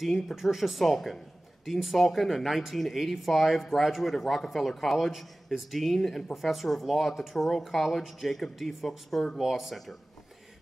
Dean Patricia Salkin. Dean Salkin, a 1985 graduate of Rockefeller College, is Dean and Professor of Law at the Touro College Jacob D. Fuchsberg Law Center.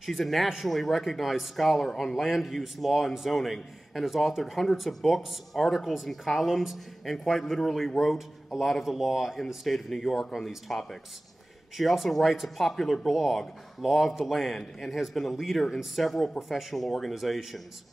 She's a nationally recognized scholar on land use law and zoning and has authored hundreds of books, articles, and columns, and quite literally wrote a lot of the law in the state of New York on these topics. She also writes a popular blog, Law of the Land, and has been a leader in several professional organizations.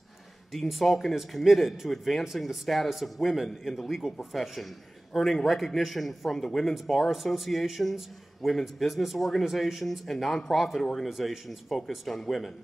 Dean Salkin is committed to advancing the status of women in the legal profession, earning recognition from the women's bar associations, women's business organizations, and nonprofit organizations focused on women.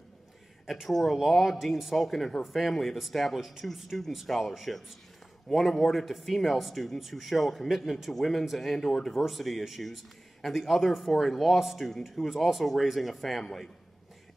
At Touro Law, Dean Salkin and her family have established two student scholarships, one awarded to female students who show a commitment to women's and or diversity issues, and the other for a law student who is also raising a family.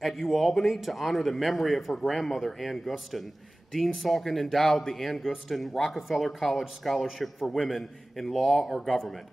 At UAlbany, to honor the memory of her grandmother, Ann Guston, Dean Salkin endowed the Ann Guston Rockefeller College Scholarship for Women in Law or Government.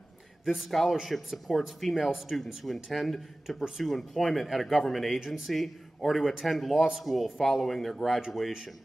This scholarship supports female students who intend to pursue employment at a government agency or to attend law school following their graduation.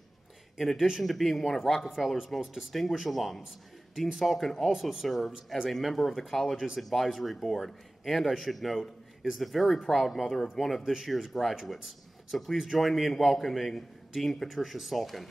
In addition to being one of Rockefeller's most distinguished alums, Dean Salkin also serves as a member of the college's advisory board, and I should note, is the very proud mother of one of this year's graduates. So please join me in welcoming Dean Patricia Salkin.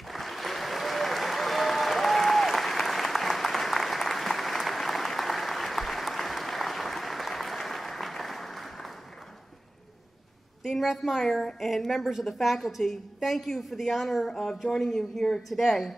Dean Rethemeyer and members of the faculty, thank you for the honor of joining you here today.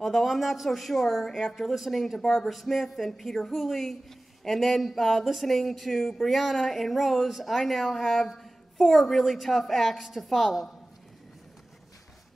Although I'm not so sure after listening to Barbara Smith and Peter Hooley and then uh, listening to Brianna and Rose, I now have four really tough acts to follow.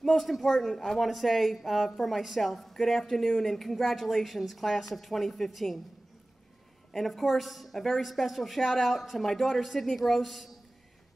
Most important, I want to say uh, for myself, good afternoon and congratulations, class of 2015. And of course, a very special shout out to my daughter, Sydney Gross.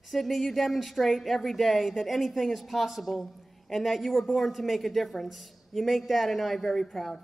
Sydney, you demonstrate every day that anything is possible and that you were born to make a difference. You make Dad and I very proud.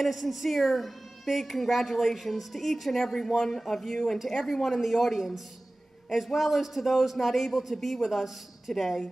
And a sincere, big congratulations to each and every one of you and to everyone in the audience, as well as to those not able to be with us today.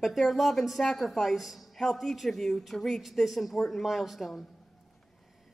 But their love and sacrifice helped each of you to reach this important milestone.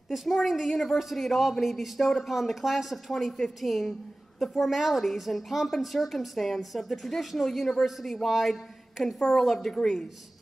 This morning, the University at Albany bestowed upon the class of 2015 the formalities and pomp and circumstance of the traditional university-wide conferral of degrees.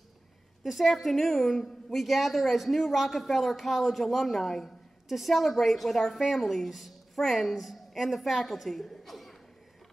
This afternoon, we gather as new Rockefeller College alumni to celebrate with our families, friends, and the faculty.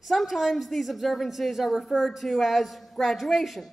Sometimes these observances are referred to as graduation.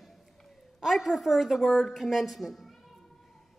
I prefer the word commencement.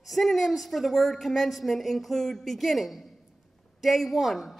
Synonyms for the word commencement include beginning, day one,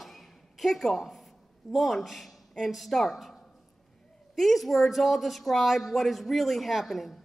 kickoff, launch, and start. These words all describe what is really happening.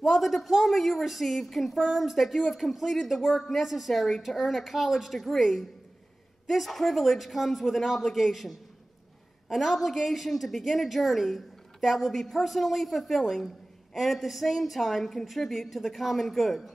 While the diploma you receive confirms that you have completed the work necessary to earn a college degree, this privilege comes with an obligation. An obligation to begin a journey that will be personally fulfilling and at the same time contribute to the common good.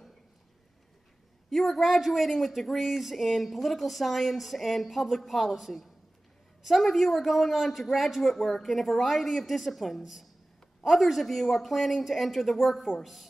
You are graduating with degrees in political science and public policy. Some of you are going on to graduate work in a variety of disciplines. Others of you are planning to enter the workforce.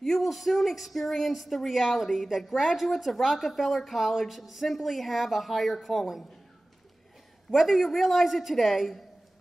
You will soon experience the reality that graduates of Rockefeller College simply have a higher calling. Whether you realize it today,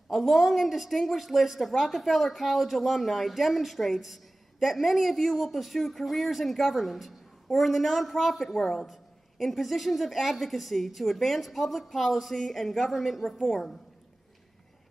a long and distinguished list of Rockefeller College alumni demonstrates that many of you will pursue careers in government or in the nonprofit world in positions of advocacy to advance public policy and government reform.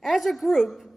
As a group,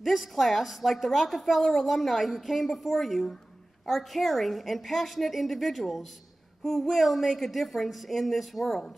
this class, like the Rockefeller alumni who came before you, are caring and passionate individuals who will make a difference in this world.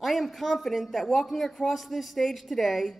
I am confident that walking across this stage today,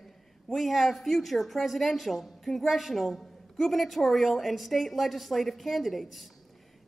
we have future presidential, congressional, gubernatorial, and state legislative candidates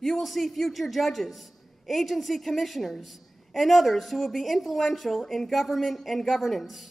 you will see future judges, agency commissioners, and others who will be influential in government and governance.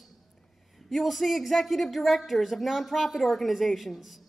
You will see executive directors of nonprofit organizations,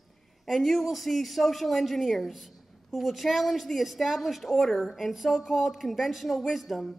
and you will see social engineers who will challenge the established order and so-called conventional wisdom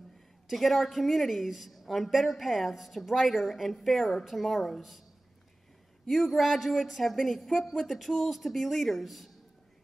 to get our communities on better paths to brighter and fairer tomorrows. You graduates have been equipped with the tools to be leaders,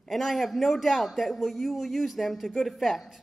and I have no doubt that you will use them to good effect.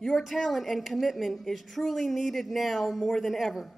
Your talent and commitment is truly needed now more than ever.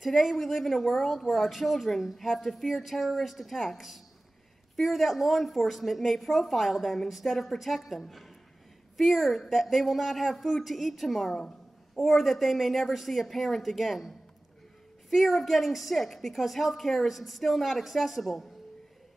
Today, we live in a world where our children have to fear terrorist attacks, fear that law enforcement may profile them instead of protect them, fear that they will not have food to eat tomorrow, or that they may never see a parent again, fear of getting sick because health care is still not accessible,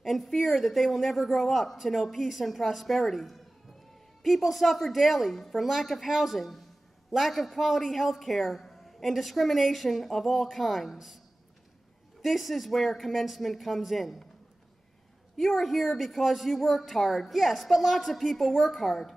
and fear that they will never grow up to know peace and prosperity. People suffer daily from lack of housing, lack of quality health care, and discrimination of all kinds. This is where commencement comes in. You are here because you worked hard, yes, but lots of people work hard.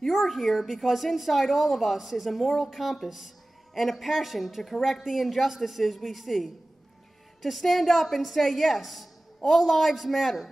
You're here because inside all of us is a moral compass and a passion to correct the injustices we see. To stand up and say, yes, all lives matter.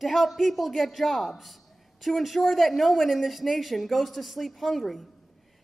To help people get jobs to ensure that no one in this nation goes to sleep hungry,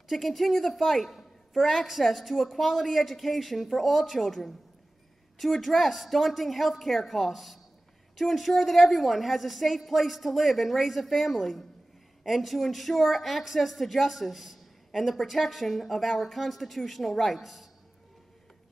to continue the fight for access to a quality education for all children, to address daunting health care costs, to ensure that everyone has a safe place to live and raise a family, and to ensure access to justice and the protection of our constitutional rights.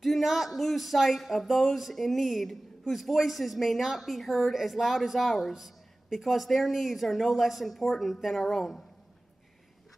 Do not lose sight of those in need whose voices may not be heard as loud as ours because their needs are no less important than our own.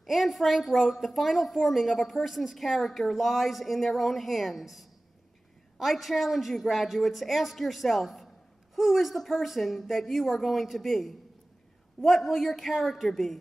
Anne Frank wrote, The final forming of a person's character lies in their own hands. I challenge you, graduates, ask yourself, who is the person that you are going to be? What will your character be?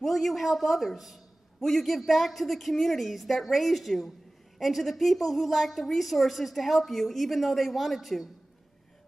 Will you help others? Will you give back to the communities that raised you and to the people who lack the resources to help you even though they wanted to?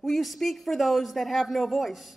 Will you speak for those that have no voice?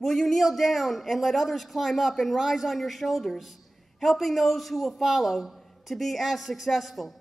Will you kneel down and let others climb up and rise on your shoulders, helping those who will follow to be as successful?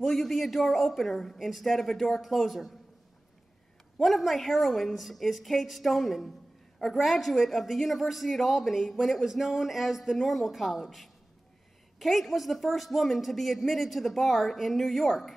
Will you be a door opener instead of a door closer? One of my heroines is Kate Stoneman, a graduate of the University at Albany when it was known as the Normal College. Kate was the first woman to be admitted to the bar in New York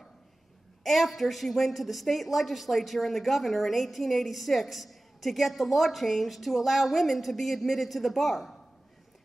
after she went to the state legislature and the governor in 1886 to get the law changed to allow women to be admitted to the bar.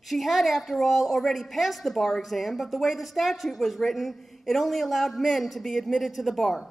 She had, after all, already passed the bar exam, but the way the statute was written, it only allowed men to be admitted to the bar.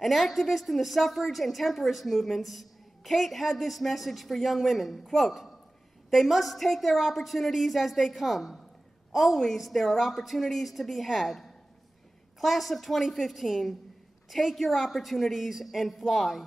An activist in the suffrage and temperance movements, Kate had this message for young women quote, They must take their opportunities as they come. Always there are opportunities to be had. Class of 2015, take your opportunities and fly.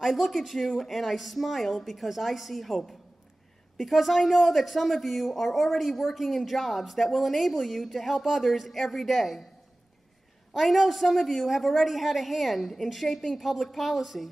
I look at you and I smile because I see hope. Because I know that some of you are already working in jobs that will enable you to help others every day. I know some of you have already had a hand in shaping public policy.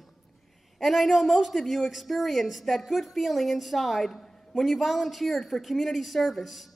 And I know most of you experienced that good feeling inside when you volunteered for community service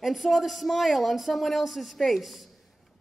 and saw the smile on someone else's face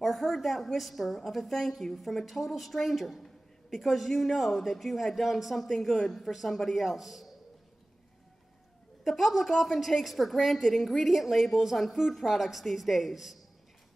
or heard that whisper of a thank you from a total stranger because you know that you had done something good for somebody else. The public often takes for granted ingredient labels on food products these days.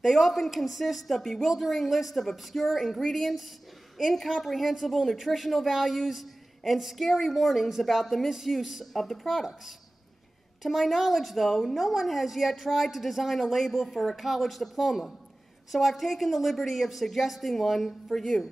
They often consist of bewildering lists of obscure ingredients, incomprehensible nutritional values, and scary warnings about the misuse of the products. To my knowledge, though, no one has yet tried to design a label for a college diploma, so I've taken the liberty of suggesting one for you.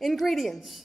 Ingredients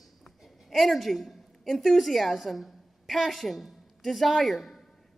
energy, enthusiasm, passion, desire,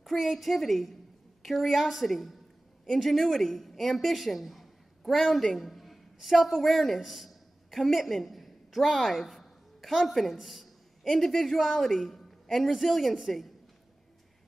creativity, curiosity, ingenuity, ambition, grounding, self awareness, commitment, drive, confidence, individuality, and resiliency.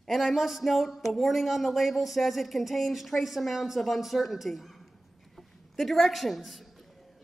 And I must note the warning on the label says it contains trace amounts of uncertainty. The directions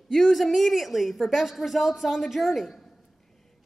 Use immediately for best results on the journey.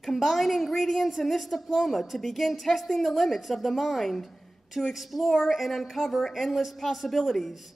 Combine ingredients in this diploma to begin testing the limits of the mind to explore and uncover endless possibilities.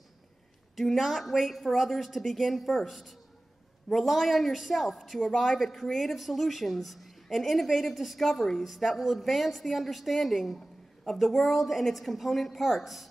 Do not wait for others to begin first. Rely on yourself to arrive at creative solutions and innovative discoveries that will advance the understanding of the world and its component parts.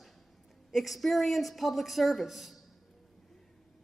Experience public service.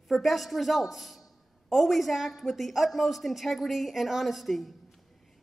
For best results, always act with the utmost integrity and honesty.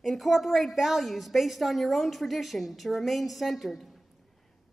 Incorporate values based on your own tradition to remain centered.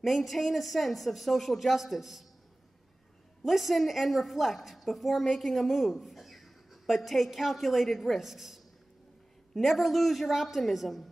Maintain a sense of social justice. Listen and reflect before making a move, but take calculated risks. Never lose your optimism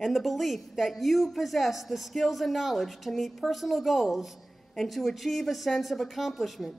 and the belief that you possess the skills and knowledge to meet personal goals and to achieve a sense of accomplishment.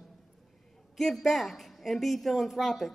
Give back and be philanthropic.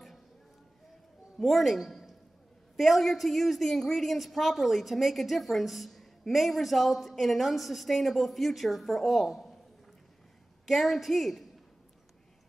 Warning failure to use the ingredients properly to make a difference may result in an unsustainable future for all. Guaranteed.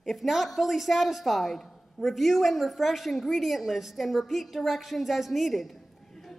If not fully satisfied, review and refresh ingredient list and repeat directions as needed.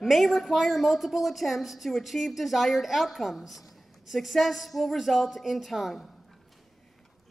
May require multiple attempts to achieve desired outcomes. Success will result in time.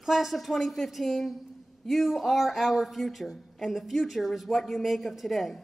Class of 2015, you are our future, and the future is what you make of today.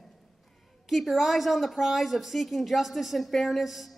Keep your eyes on the prize of seeking justice and fairness.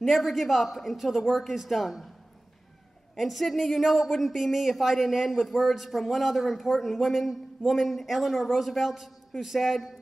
Never give up until the work is done. And Sydney, you know it wouldn't be me if I didn't end with words from one other important woman, woman, Eleanor Roosevelt, who said,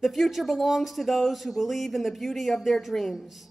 "The future belongs to those who believe in the beauty of their dreams."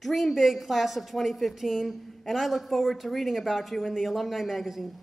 Dream big, class of 2015, and I look forward to reading about you in the Alumni Magazine.